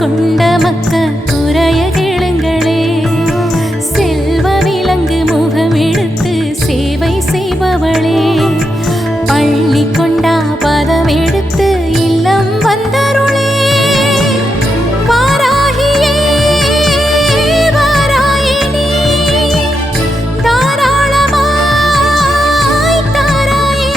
கொண்ட மக்கள்